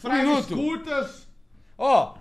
Frases minuto. curtas. Ó,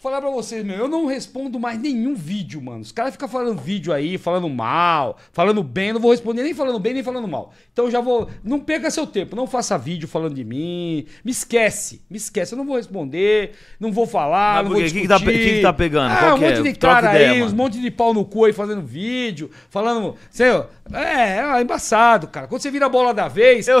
falar pra vocês, meu, eu não respondo mais nenhum vídeo, mano. Os caras ficam falando vídeo aí, falando mal, falando bem, eu não vou responder nem falando bem, nem falando mal. Então eu já vou. Não perca seu tempo, não faça vídeo falando de mim. Me esquece, me esquece. Eu não vou responder, não vou falar, Mas não vou quê? Que que tá discutir. que que tá pegando? Ah, Qual um que é? monte de cara ideia, aí, mano. uns monte de pau no cu aí fazendo vídeo, falando. Sei, é, é embaçado, cara. Quando você vira a bola da vez. Eu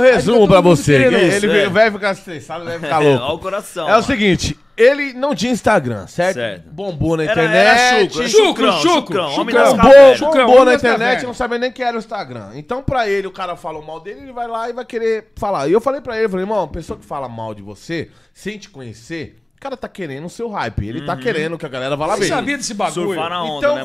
resumo pra você. Ele, é. vai ficar estressado, vai ficar É, louco. ó o coração. É o mano. seguinte, ele não tinha Instagram, certo? Certo. Bombou na internet. era chucro, era Chucro, chucrão, chucro, chucrão, homem chucrão. das Bombou. Chucrão, bombou na internet e não sabia nem que era o Instagram. Então, pra ele, o cara falou mal dele, ele vai lá e vai querer falar. E eu falei pra ele, eu falei, irmão, a pessoa que fala mal de você, sem te conhecer, o cara tá querendo o seu hype. Ele tá querendo que a galera vá lá Você ver. sabia desse bagulho? Na onda, Então, né,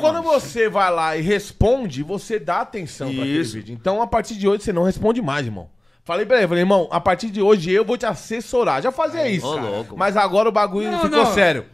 quando mano? você vai lá e responde, você dá atenção pra aquele Isso. vídeo. Então, a partir de hoje, você não responde mais, irmão. Falei pra ele, falei, irmão, a partir de hoje eu vou te assessorar. Já fazia isso, ô, cara. louco, Mas agora o bagulho Não, ficou não. sério.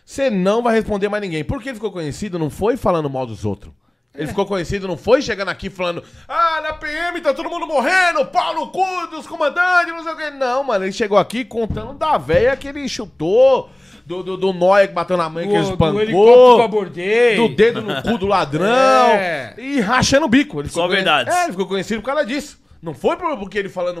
Você não vai responder mais ninguém. Por que ele ficou conhecido? Não foi falando mal dos outros. Ele ficou conhecido, não foi chegando aqui falando Ah, na PM tá todo mundo morrendo, pau no cu dos comandantes, não sei o que. Não, mano, ele chegou aqui contando da véia que ele chutou, do, do, do Noia que bateu na mãe que ele Do, do espancou eu abordei. do dedo no cu do ladrão É. e rachando o bico. Ele Só ficou verdades. É, ele ficou conhecido por causa disso. Não foi por- porque ele falando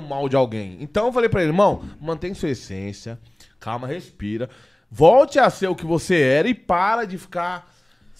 mal de alguém. Então eu falei pra ele, irmão, mantém sua essência, calma, respira, volte a ser o que você era e para de ficar,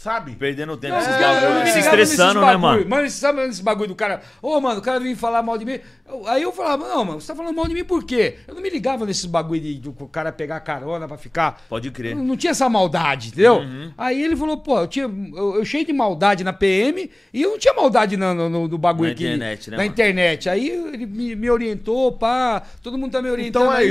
sabe? Perdendo tempo, Não, esses não bagulho, me se estressando, né, mano? Mano, sabe esse bagulho do cara? Ô, mano, o cara vem falar mal de mim. Aí eu falava, não, mano, você tá falando mal de mim por quê? Eu não me ligava nesses bagulho de, do cara pegar carona pra ficar. Pode crer. Não, não tinha essa maldade, entendeu? Uhum. Aí ele falou, pô, eu, tinha, eu, eu cheio de maldade na PM e eu não tinha maldade no, no, no- do bagulho Na aqui. internet, né, Na mano? internet. Aí ele me, me orientou, pá, todo mundo tá me orientando. Então é aí,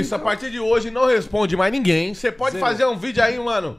isso, a partir de hoje não responde mais ninguém. Você pode Zero. fazer um vídeo aí, mano,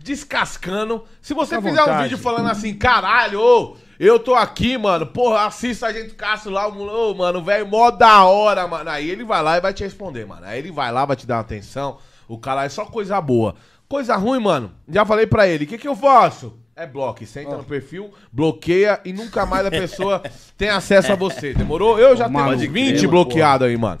descascando. Se você Fica fizer um vontade. vídeo falando assim, caralho, ô, eu tô aqui, mano, porra, assista a gente Cássio lá, ô, mano, velho, mó da hora, mano. Aí ele vai lá e vai te responder, mano. Aí ele vai lá, vai te dar uma atenção. O cara é só coisa boa. Coisa ruim, mano, já falei pra ele, o que que eu faço? É bloco, você entra no perfil, bloqueia e nunca mais a pessoa tem acesso a você, demorou? Eu já tenho Mano, uns pode 20 crer, bloqueados aí, mano.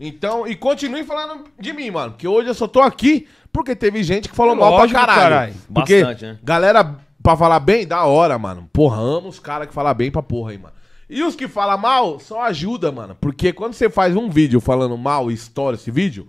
Então, e continue falando de mim, mano. Porque hoje eu só tô aqui porque teve gente que falou mal Lógico, pra caralho. caralho. Porque Bastante, né? galera, pra falar bem, da hora, mano. Porra, amo os caras que falam bem pra porra aí, mano. E os que falam mal, só ajuda, mano. Porque quando você faz um vídeo falando mal e estoura esse vídeo,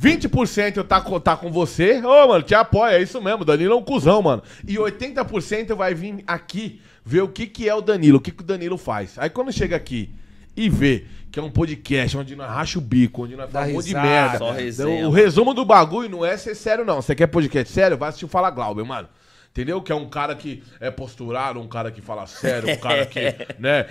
20% eu tá, tá com você. Ô, mano, te apoia, é isso mesmo. Danilo é um cuzão, mano. E 80% vai vir aqui ver o que, que é o Danilo, o que, que o Danilo faz. Aí quando chega aqui e vê que é um podcast onde nós racha o bico, onde nós falamos um monte de merda. só resenha, o resumo do bagulho não é ser sério, não. Você quer podcast sério? Vai assistir o Fala Glauber, mano. Entendeu? Que é um cara que é posturado, um cara que fala sério, um cara que, né,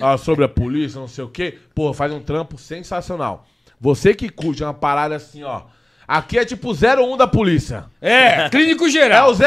ah, sobre a polícia, não sei o quê. Pô, faz um trampo sensacional. Você que curte uma parada assim, ó. Aqui é tipo 01 da polícia. É, clínico É geral. o 01.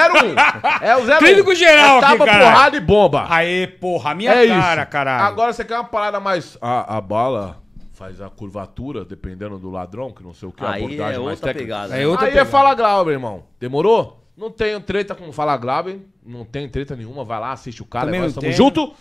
É o 01. Clínico geral é tapa, aqui, caralho. porrada e bomba. Aê, porra, a minha é cara, isso. caralho. Agora você quer uma parada mais... A, a bala faz a curvatura, dependendo do ladrão, que não sei o que, a Aí abordagem é mais outra técnica. pegada. Aí né? é outra Aí é pegada. Fala Glauber, irmão. Demorou? Não tenho treta com Fala Glauber. Não tem treta nenhuma. Vai lá, assiste o cara. Também Nós estamos tenho. junto.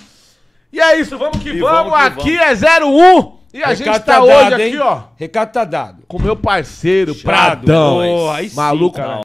E é isso, vamos que E vamos. vamos que aqui é 01. E a gente tá hoje aqui, ó. Recado tá dado. Com meu parceiro, Prado. Pradão. Oh, aí sim, Maluco. cara.